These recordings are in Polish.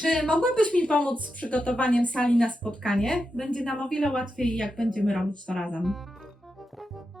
Czy mogłabyś mi pomóc z przygotowaniem sali na spotkanie? Będzie nam o wiele łatwiej, jak będziemy robić to razem.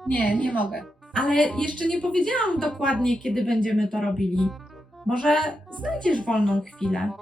Nie, nie mogę. Ale jeszcze nie powiedziałam dokładnie, kiedy będziemy to robili. Może znajdziesz wolną chwilę.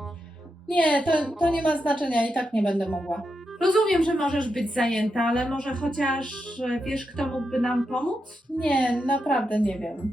Nie, to, to nie ma znaczenia, i tak nie będę mogła. Rozumiem, że możesz być zajęta, ale może chociaż e, wiesz, kto mógłby nam pomóc? Nie, naprawdę nie wiem.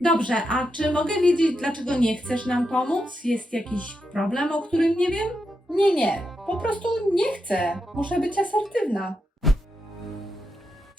Dobrze, a czy mogę wiedzieć, dlaczego nie chcesz nam pomóc? Jest jakiś problem, o którym nie wiem? Nie, nie, po prostu nie chcę. Muszę być asertywna.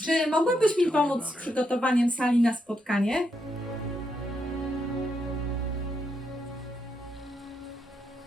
Czy mogłabyś mi pomóc z przygotowaniem sali na spotkanie?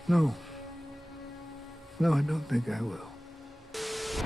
No. No, I don't think I will.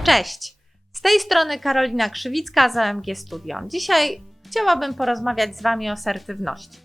Cześć! Z tej strony Karolina Krzywicka z OMG Studio. Dzisiaj chciałabym porozmawiać z Wami o asertywności.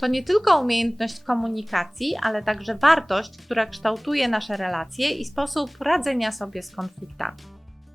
To nie tylko umiejętność komunikacji, ale także wartość, która kształtuje nasze relacje i sposób radzenia sobie z konfliktami.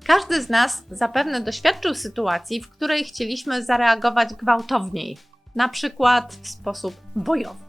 Każdy z nas zapewne doświadczył sytuacji, w której chcieliśmy zareagować gwałtowniej, na przykład w sposób bojowy.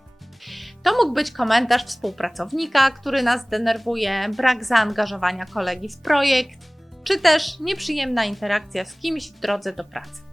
To mógł być komentarz współpracownika, który nas denerwuje, brak zaangażowania kolegi w projekt, czy też nieprzyjemna interakcja z kimś w drodze do pracy.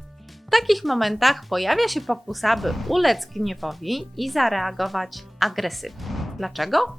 W takich momentach pojawia się pokusa, by ulec gniewowi i zareagować agresywnie. Dlaczego?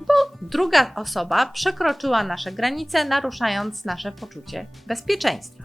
Bo druga osoba przekroczyła nasze granice, naruszając nasze poczucie bezpieczeństwa.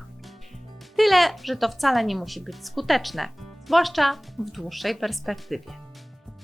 Tyle, że to wcale nie musi być skuteczne, zwłaszcza w dłuższej perspektywie.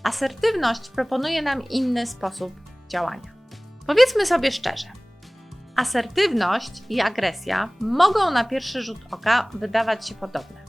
Asertywność proponuje nam inny sposób działania. Powiedzmy sobie szczerze, asertywność i agresja mogą na pierwszy rzut oka wydawać się podobne.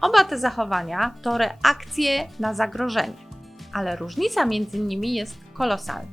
Oba te zachowania to reakcje na zagrożenie, ale różnica między nimi jest kolosalna.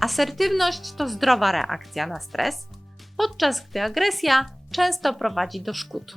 Asertywność to zdrowa reakcja na stres, podczas gdy agresja często prowadzi do szkód.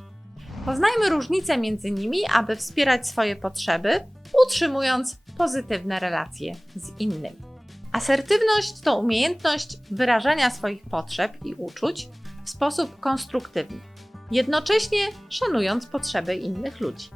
Poznajmy różnicę między nimi, aby wspierać swoje potrzeby, utrzymując pozytywne relacje z innymi. Asertywność to umiejętność wyrażania swoich potrzeb i uczuć w sposób konstruktywny, jednocześnie szanując potrzeby innych ludzi.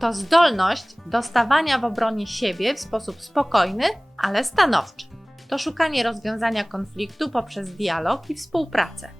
To zdolność do stawania w obronie siebie w sposób spokojny, ale stanowczy. To szukanie rozwiązania konfliktu poprzez dialog i współpracę.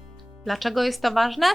Dlaczego jest to ważne?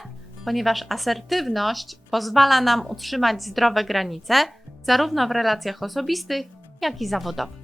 Ponieważ asertywność pozwala nam utrzymać zdrowe granice, zarówno w relacjach osobistych, jak i zawodowych.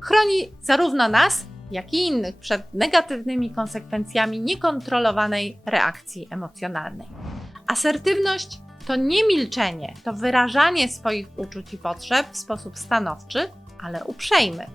Chroni zarówno nas, jak i innych przed negatywnymi konsekwencjami niekontrolowanej reakcji emocjonalnej. Asertywność to nie milczenie, to wyrażanie swoich uczuć i potrzeb w sposób stanowczy, ale uprzejmy.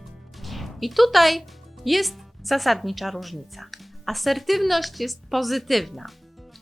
I tutaj jest zasadnicza różnica. Asertywność jest pozytywna,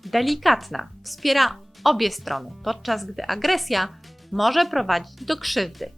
delikatna, wspiera obie strony, podczas gdy agresja może prowadzić do krzywdy.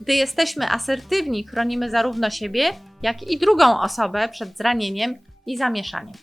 Gdy jesteśmy asertywni, chronimy zarówno siebie, jak i drugą osobę przed zranieniem i zamieszaniem.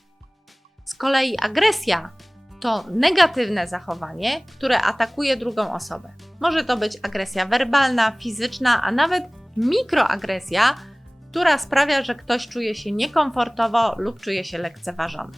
Z kolei agresja to negatywne zachowanie, które atakuje drugą osobę. Może to być agresja werbalna, fizyczna, a nawet mikroagresja, która sprawia, że ktoś czuje się niekomfortowo lub czuje się lekceważony.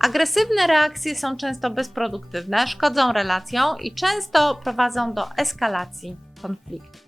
Agresywne reakcje są często bezproduktywne, szkodzą relacjom i często prowadzą do eskalacji konfliktu.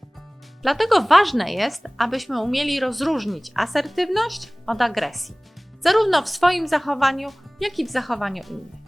Dlatego ważne jest, abyśmy umieli rozróżnić asertywność od agresji, zarówno w swoim zachowaniu, jak i w zachowaniu innych.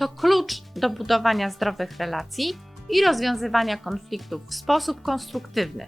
To klucz do budowania zdrowych relacji i rozwiązywania konfliktów w sposób konstruktywny.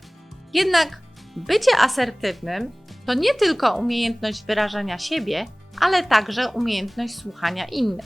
Jednak bycie asertywnym to nie tylko umiejętność wyrażania siebie, ale także umiejętność słuchania innych.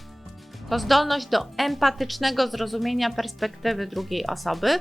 To zdolność do empatycznego zrozumienia perspektywy drugiej osoby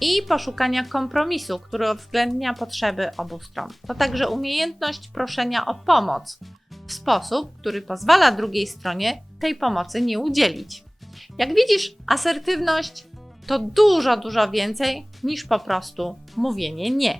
i poszukania kompromisu, który uwzględnia potrzeby obu stron. To także umiejętność proszenia o pomoc w sposób, który pozwala drugiej stronie tej pomocy nie udzielić. Jak widzisz, asertywność to dużo, dużo więcej niż po prostu mówienie nie.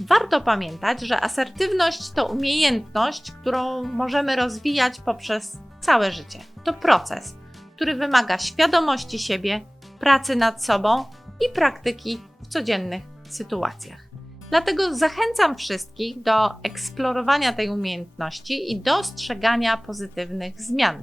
Warto pamiętać, że asertywność to umiejętność, którą możemy rozwijać poprzez całe życie. To proces, który wymaga świadomości siebie, pracy nad sobą i praktyki w codziennych sytuacjach. Dlatego zachęcam wszystkich do eksplorowania tej umiejętności i dostrzegania pozytywnych zmian,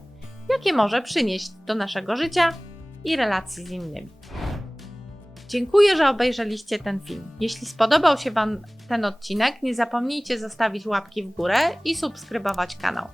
jakie może przynieść do naszego życia i relacji z innymi. Dziękuję, że obejrzeliście ten film. Jeśli spodobał się Wam ten odcinek, nie zapomnijcie zostawić łapki w górę i subskrybować kanał.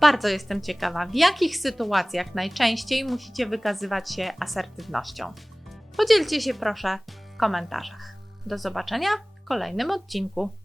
Bardzo jestem ciekawa, w jakich sytuacjach najczęściej musicie wykazywać się asertywnością. Podzielcie się proszę w komentarzach. Do zobaczenia w kolejnym odcinku.